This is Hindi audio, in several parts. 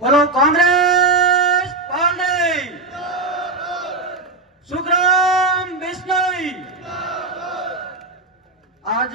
बोलो, कांग्रेस पार्टी सुखराम बिश्नोई आज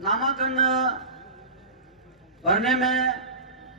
नामांकन भरने में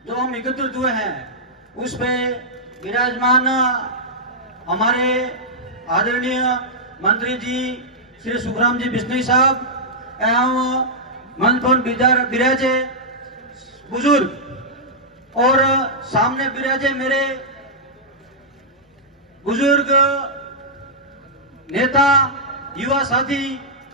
जो हम एकत्रित हुए हैं, उस पे विराजमान हमारे आदरणीय मंत्री जी, श्री सुखराम जी बिश्नोई साहब एवं मंच विराजे बुज़ुर्ग और सामने विराजे मेरे बुज़ुर्ग, नेता, युवा साथी,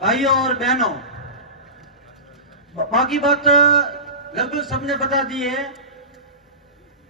भाइयों और बहनों। बाकी बात लगभग सबने बता दी है।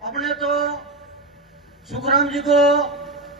अपने तो सुखराम जी को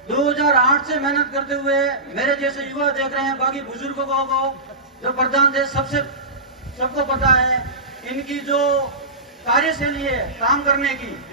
2008 से मेहनत करते हुए मेरे जैसे युवा देख रहे हैं, बाकी बुज़ुर्गों को जो प्रधान थे, सबसे सबको पता है, इनकी जो कार्यशैली है काम करने की,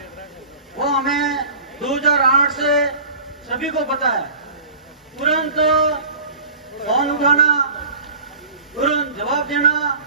वो हमें 2008 से सभी को पता है। तुरंत फ़ोन उठाना, तुरंत जवाब देना,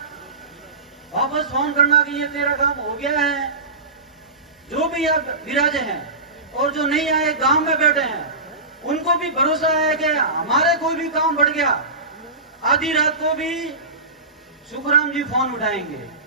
वापस फ़ोन करना कि ये तेरा काम हो गया है। जो भी आप विराजे हैं और जो नहीं आए, गाँव में बैठे हैं, उनको भी भरोसा है कि हमारे कोई भी काम बढ़ गया। आधी रात को भी सुखराम जी फ़ोन उठाएँगे।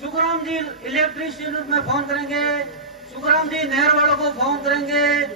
सुखराम जी इलेक्ट्रिसिटी में फ़ोन करेंगे। सुखराम जी नहर वालों को फ़ोन करेंगे।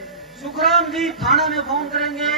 सुखराम जी थाना में फ़ोन करेंगे।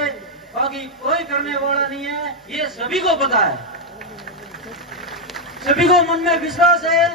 बाकी कोई करने वाला नहीं है। ये सभी को पता है। सभी को मन में विश्वास है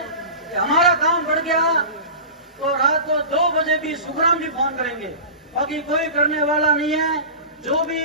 कि हमारा काम बढ़ गया। तो रात को दो बजे भी सुखराम जी फ़ोन करेंगे। बाकी कोई करने वाला नहीं है। जो भी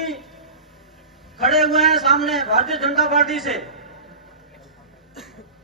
खड़े हुए हैं सामने, भारतीय जनता पार्टी से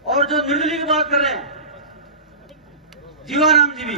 और जो निर्दलीय की बात कर रहे हैं, जीवाराम जी भी,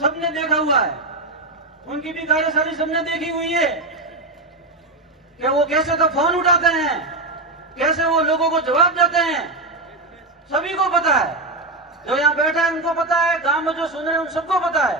सबने देखा हुआ है। उनकी भी कार्यशाली सबने देखी हुई है कि वो कैसे तो फ़ोन उठाते हैं, कैसे वो लोगों को जवाब देते हैं, सभी को पता है। जो यहाँ बैठा है, उनको पता है, गाँव में जो सुन रहे हैं, उन सबको पता है।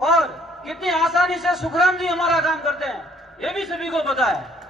और कितनी आसानी से सुखराम जी हमारा काम करते हैं, ये भी सभी को पता है।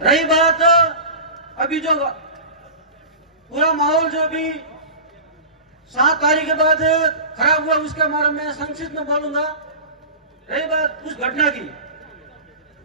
रही बात अभी जो पूरा माहौल जो भी सात तारीख के बाद खराब हुआ, उसके बारे में संक्षिप्त में बोलूँगा। रही बात उस घटना की।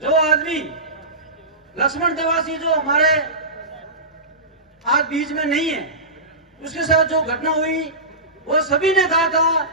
जो आदमी, लक्ष्मण देवासी जो हमारे आज बीच में नहीं है, उसके साथ जो घटना हुई, वो सभी ने कहा था,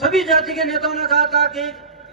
सभी जाति के नेताओं ने कहा था कि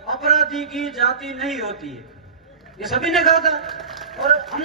अपराधी की जाति नहीं होती है। ये सभी ने कहा था।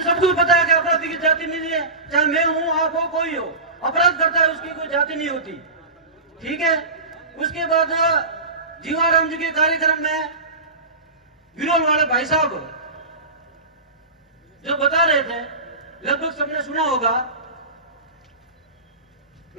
सबको पता है कि अपराधी की जाति नहीं है? चाहे मैं हूँ, आप हो, कोई हो, अपराध करता है उसकी कोई जाति नहीं होती। ठीक है? उसके बाद, जीवाराम जी के कार्यक्रम में विरोल वाले भाई साहब जो बता रहे थे, लगभग सबने सुना होगा।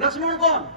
लक्ष्मण कौन?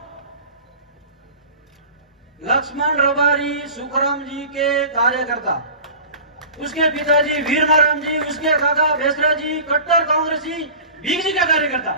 लक्ष्मण रबारी सुखराम जी के कार्यकर्ता। उसके पिताजी वीर नारायण जी, उसके काका बेसरा जी, कट्टर कांग्रेसी भीख जी का कार्यकर्ता।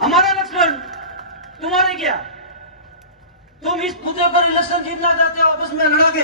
हमारा लक्ष्मण तुम्हारे क्या? तुम इस मुद्दे पर इलेक्शन जीतना चाहते हो, आपस में लड़ोगे।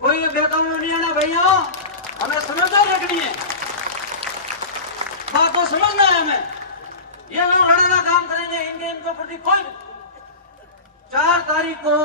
कोई बेकाम नहीं आना भैया? हमें समझदार रखनी है। बात को समझना है हमें। ये लोग लड़ने का काम करेंगे, इनके इनको प्रति कोई चार तारीख को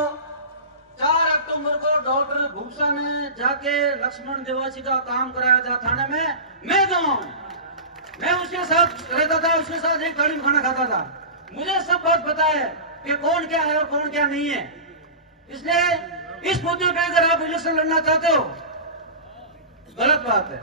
चार अक्टूबर को डॉक्टर भूसा ने जाके लक्ष्मण देवासी का काम कराया था थाने में। मैं गवा मैं उसके साथ रहता था, उसके साथ एक में खाना खाता था। मुझे सब बात पता है कि कौन क्या है और कौन क्या नहीं है। इसलिए इस मुद्दे पे अगर आप इलेक्शन लड़ना चाहते हो, गलत बात है।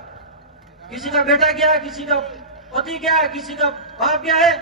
किसी का बेटा क्या है, किसी का पति क्या है, किसी का बाप क्या है,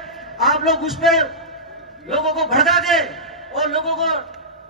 आप लोग उस पर लोगों को भड़का दे और लोगों को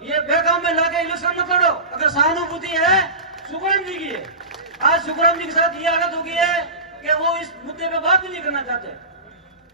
ये बेगाम में लाके इलेक्शन मत लड़ो। अगर सहानुभूति है सुखराम जी की है। आज सुखराम जी के साथ ये आदत हो गई है कि वो इस मुद्दे पे बात भी नहीं करना चाहते।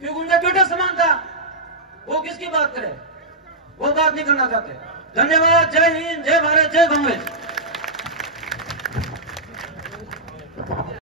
क्योंकि उनका बेटा समान था। वो किसकी बात करे? वो बात नहीं करना चाहते। धन्यवाद। जय हिंद, जय भारत, जय कांग्रेस।